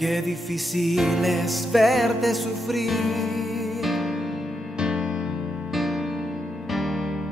Qué difícil es verte sufrir.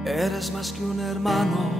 Eres más que un hermano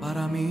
para mí.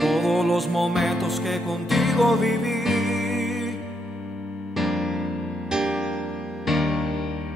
Todos los momentos que contigo viví.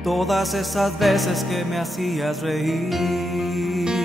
Todas esas veces que me hacías reír.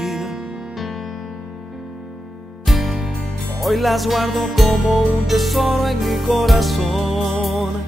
Hoy las guardo como un tesoro en mi corazón.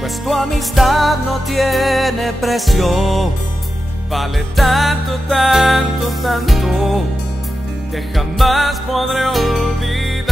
Pues tu amistad no tiene precio. Vale tanto, tanto, tanto que jamás podré olvidar.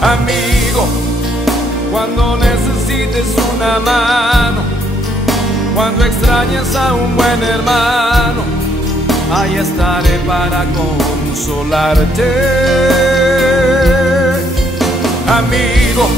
Amigo, cuando necesites una mano cuando extrañes a un buen hermano, ahí estaré para consolarte. Amigo,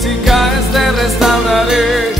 si caes te restauraré,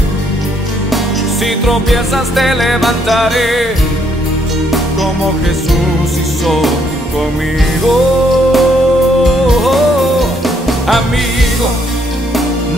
si tropiezas te levantaré, como Jesús hizo conmigo. Amigo,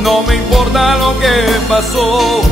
no me importa lo que pasó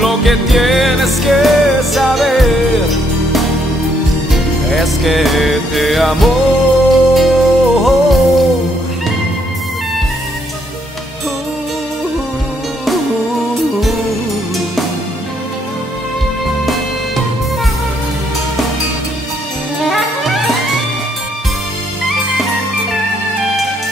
lo que tienes que saber es que te amo.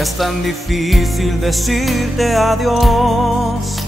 Es tan difícil decirte adiós.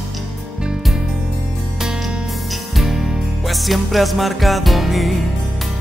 Pues siempre has marcado mi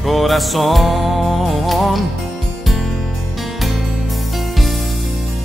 corazón.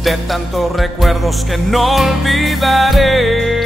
De tantos recuerdos que no olvidaré.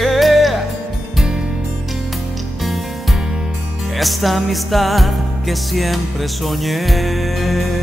Esta amistad que siempre soñé.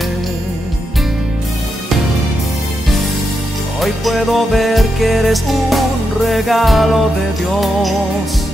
Hoy puedo ver que eres un regalo de Dios.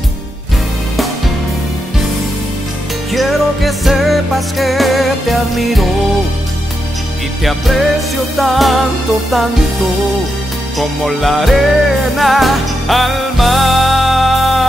Quiero que sepas que te admiro y te aprecio tanto, tanto como la arena al mar.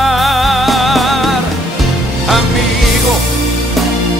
Amigo,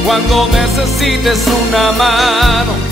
cuando necesites una mano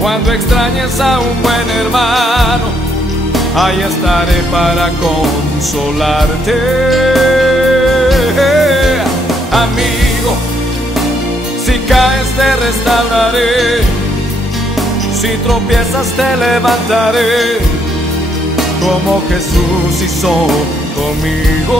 cuando extrañes a un buen hermano, ahí estaré para consolarte. Amigo, te restauraré, si tropiezas te levantaré, como Jesús hizo conmigo.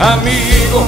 Amigo,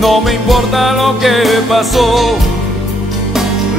no me importa lo que pasó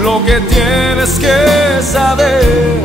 lo que tienes que saber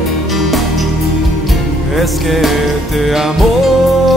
es que te amo.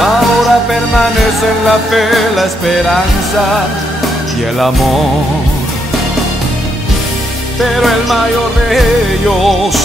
Ahora permanece en la fe, la esperanza y el amor. Pero el mayor de ellos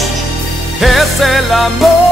es el amor.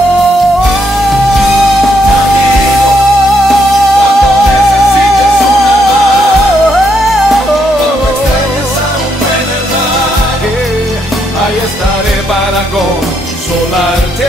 para consolarte,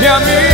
mi amigo.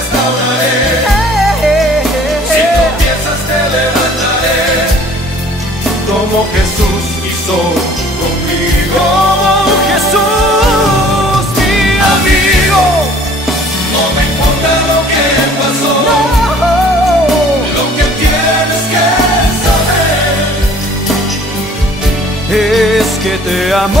Que te amo.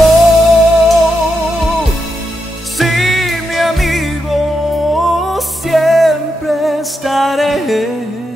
Sí, mi amigo, siempre estaré.